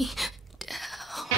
me down.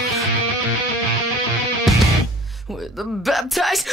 We're the baptized.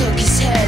took his head.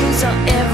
dreams are ever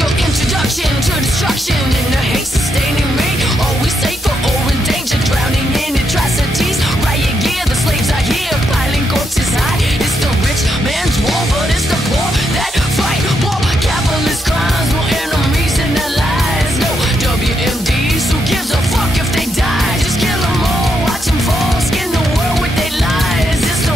Your introduction to destruction in the haste state.